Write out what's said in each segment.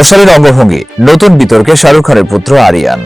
অশালীন অঙ্গভঙ্গি, নতুন বিতর্কে শাহরুখ খানের পুত্র আরিয়ান।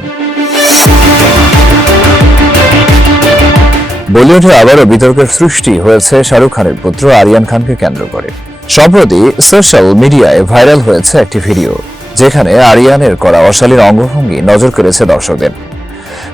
বলিউডে আবারও বিতর্কের সৃষ্টি হয়েছে শাহরুখ খানের পুত্র আরিয়ান খানকে কেন্দ্র করে। সম্প্রতি সোশ্যাল মিডিয়ায় ভাইরাল হয়েছে একটি ভিডিও, যেখানে আরিয়ানের করা অশালীন অঙ্গভঙ্গি নজর কেড়েছে দর্শকদের।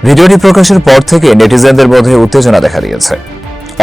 ভিডিওটি প্রকাশের পর থেকে নেটিজেনদের মধ্যে উত্তেজনা দেখা দিয়েছে।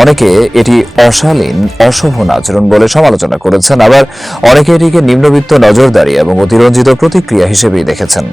অনেকে এটি অশালীন অশোভন আচরণ বলে সমালোচনা করেছেন। আবার অনেকে এটিকে নিম্নবিত্ত নজরদারি এবং অতিরঞ্জিত প্রতিক্রিয়া হিসেবেই দেখেছেন।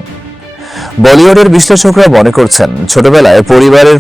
বলিউডের বিশ্লেষকরা মনে করছেন, ছোটবেলায় পরিবারের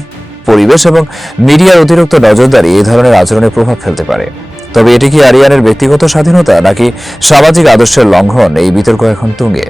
পরিবেশ এবং মিডিয়ার অতিরিক্ত নজরদারি এই ধরনের আচরণে প্রভাব ফেলতে পারে। তবে এটি কি আরিয়ানের ব্যক্তিগত স্বাধীনতা নাকি সামাজিক আদর্শের লঙ্ঘন? এই বিতর্ক এখন তুঙ্গে।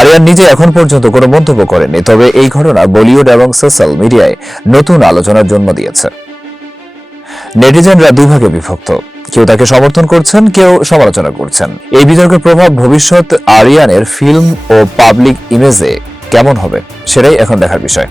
আরিয়ান নিজে এখন পর্যন্ত কোনো মন্তব্য করেননি, তবে এই ঘটনা বলিউড এবং সোশ্যাল মিডিয়ায় নতুন আলোচনার জন্ম দিয়েছে। নেটিজেনরা দুই ভাগে বিভক্ত। কেউ তাকে সমর্থন করছেন, কেউ সমালোচনা করছেন। এই বিতর্কের প্রভাব ভবিষ্যৎ আরিয়ানের ফিল্ম ও পাবলিক ইমেজে কেমন হবে, সেটাই এখন দেখার বিষয়।